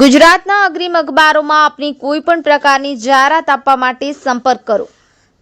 ગુજરાતના અગ્રીમ અખબારોમાં આપની કોઈ પણ પ્રકારની જાહેરાત આપવા માટે સંપર્ક કરો.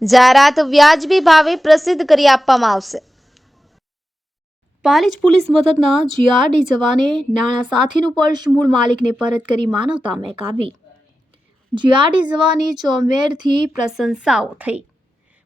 જાહેરાત વ્યાજબી ભાવે પ્રસિદ્ધ કરી આપવામાં આવશે. પાલેજ પોલીસ મથકના જીઆરડી જવાને નાણાં સાથેનું પર્સ મૂળ માલિકને પરત કરી માનવતા મેકાવી જીઆરડી જવાની ચોમેરથી પ્રશંસાઓ થઈ.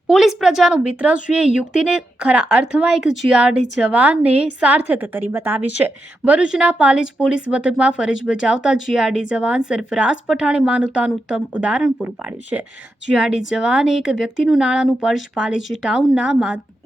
પોલીસ પ્રજાનો મિત્ર છે યુક્તિને ખરા અર્થમાં એક જીઆરડી જવાનને સાર્થક કરી બતાવી છે. ભરૂચના પાલેજ પોલીસ મથકમાં ફરજ બજાવતા જીઆરડી જવાન સરફરાઝ પઠાણે માનવતાનું ઉત્તમ ઉદાહરણ પૂરું પાડ્યું છે. જીઆરડી જવાને એક વ્યક્તિનું નાણાંનું પર્સ પાલેજ ટાઉનના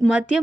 મધ્ય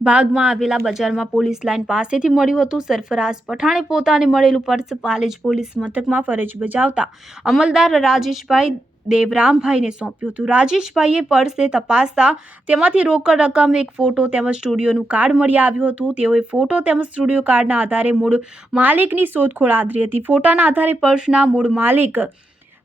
ભાગમાં આવેલા બજારમાં પોલીસ લાઇન પાસેથી મળ્યું હતું. સરફરાઝ પઠાણે પોતાને મળેલું પર્સ પાલેજ પોલીસ મથકમાં ફરજ બજાવતા અમલદાર રાજેશભાઈ દેવરામભાઈને સોંપ્યું હતું. રાજેશભાઈએ પર્સને તપાસતા તેમાંથી રોકડ રકમ એક ફોટો તેમજ સ્ટુડિયોનું કાર્ડ મળી આવ્યું હતું. તેઓએ ફોટો તેમજ સ્ટુડિયો કાર્ડના આધારે મૂળ માલિકની શોધખોળ આદરી હતી. ફોટાના આધારે પર્સના મૂળ માલિક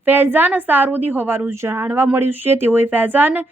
ફૈઝાન સારોદી હોવાનું જાણવા મળ્યું છે. તેઓએ ફૈઝાન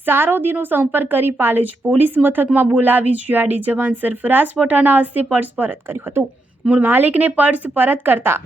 સારોદીનો સંપર્ક કરી પાલેજ પોલીસ મથકમાં બોલાવી જીઆરડી જવાન સરફરાજ પઠાના હસ્તે પર્સ પરત કર્યું હતું. મૂળ માલિકને પર્સ પરત કરતા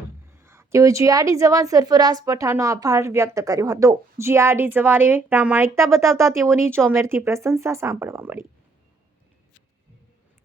તેઓએ જીઆરડી જવાન સરફરાઝ પઠાણનો આભાર વ્યક્ત કર્યો હતો. જીઆરડી જવાને પ્રામાણિકતા બતાવતા તેઓની ચોમેરથી પ્રશંસા સાંભળવા મળી.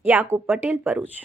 યાકુબ પટેલ ભરૂચ.